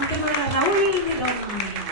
고생을 하나 올리는 겁니다.